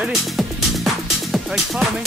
ready? Like, follow me.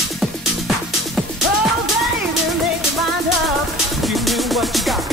Oh, baby, make your mind up. You knew what you got.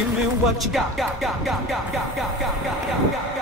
Give me what you got, got, got, got, got, got, got, got, got, got.